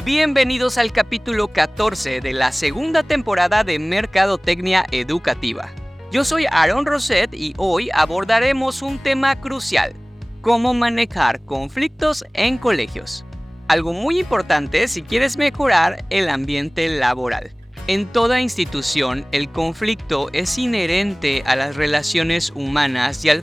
Bienvenidos al capítulo 14 de la segunda temporada de Mercadotecnia Educativa. Yo soy Aaron Roset y hoy abordaremos un tema crucial, cómo manejar conflictos en colegios. Algo muy importante si quieres mejorar el ambiente laboral. En toda institución, el conflicto es inherente a las relaciones humanas y al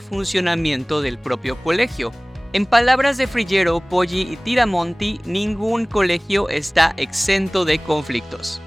funcionamiento del propio colegio. En palabras de Frillero, Poggi y Tiramonti, ningún colegio está exento de conflictos.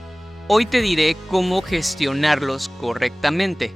Hoy te diré cómo gestionarlos correctamente.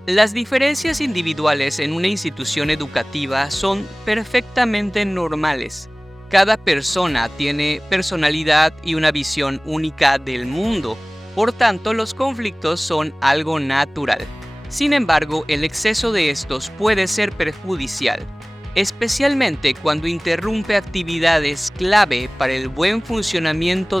Las diferencias individuales en una institución educativa son perfectamente normales. Cada persona tiene personalidad y una visión única del mundo por tanto, los conflictos son algo natural. Sin embargo, el exceso de estos puede ser perjudicial, especialmente cuando interrumpe actividades clave para el buen funcionamiento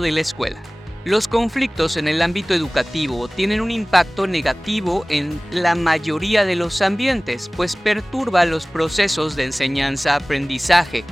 de la escuela. Los conflictos en el ámbito educativo tienen un impacto negativo en la mayoría de los ambientes, pues perturba los procesos de enseñanza-aprendizaje,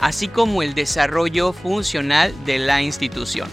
así como el desarrollo funcional de la institución.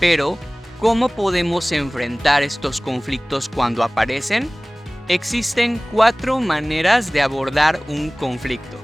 Pero, ¿Cómo podemos enfrentar estos conflictos cuando aparecen? Existen cuatro maneras de abordar un conflicto.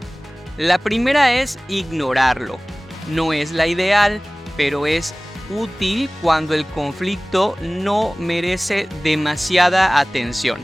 La primera es ignorarlo. No es la ideal, pero es útil cuando el conflicto no merece demasiada atención.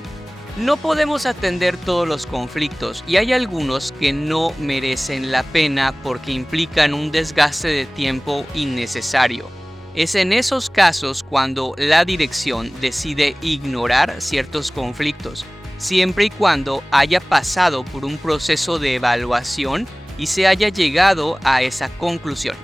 No podemos atender todos los conflictos y hay algunos que no merecen la pena porque implican un desgaste de tiempo innecesario. Es en esos casos cuando la dirección decide ignorar ciertos conflictos, siempre y cuando haya pasado por un proceso de evaluación y se haya llegado a esa conclusión.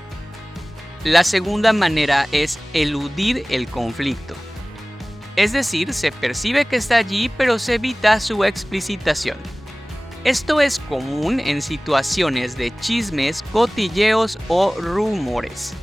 La segunda manera es eludir el conflicto. Es decir, se percibe que está allí pero se evita su explicitación. Esto es común en situaciones de chismes, cotilleos o rumores.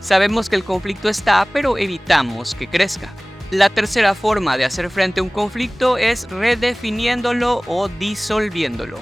Sabemos que el conflicto está, pero evitamos que crezca. La tercera forma de hacer frente a un conflicto es redefiniéndolo o disolviéndolo.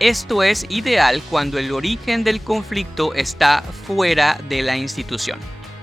Esto es ideal cuando el origen del conflicto está fuera de la institución.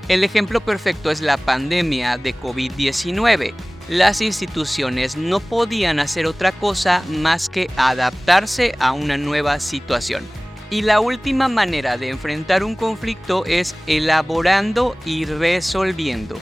El ejemplo perfecto es la pandemia de COVID-19. Las instituciones no podían hacer otra cosa más que adaptarse a una nueva situación. Y la última manera de enfrentar un conflicto es elaborando y resolviendo.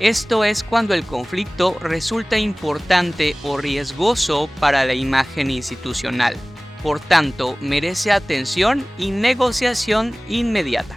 Esto es cuando el conflicto resulta importante o riesgoso para la imagen institucional. Por tanto, merece atención y negociación inmediata.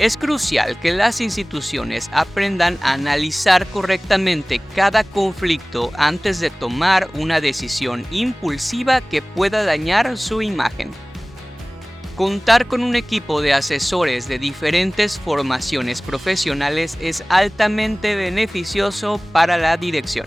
Es crucial que las instituciones aprendan a analizar correctamente cada conflicto antes de tomar una decisión impulsiva que pueda dañar su imagen. Contar con un equipo de asesores de diferentes formaciones profesionales es altamente beneficioso para la dirección.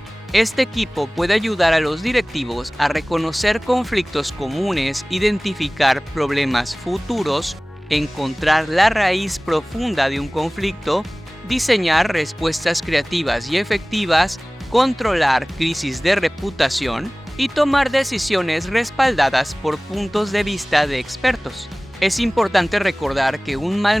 Este equipo puede ayudar a los directivos a reconocer conflictos comunes, identificar problemas futuros, encontrar la raíz profunda de un conflicto, diseñar respuestas creativas y efectivas, controlar crisis de reputación, y tomar decisiones respaldadas por puntos de vista de expertos. Es importante recordar que un mal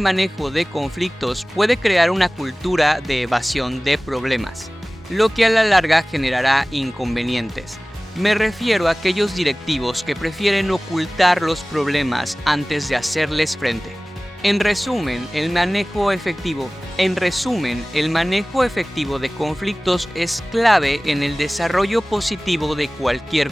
manejo de conflictos puede crear una cultura de evasión de problemas, lo que a la larga generará inconvenientes. Me refiero a aquellos directivos que prefieren ocultar los problemas antes de hacerles frente. En resumen, el manejo efectivo en resumen, el manejo efectivo de conflictos es clave en el desarrollo positivo de cualquier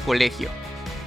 colegio,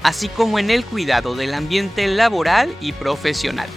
así como en el cuidado del ambiente laboral y profesional.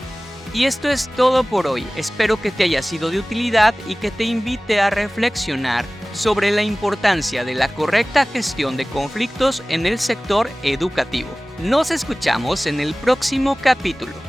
Y esto es todo por hoy, espero que te haya sido de utilidad y que te invite a reflexionar sobre la importancia de la correcta gestión de conflictos en el sector educativo. Nos escuchamos en el próximo capítulo.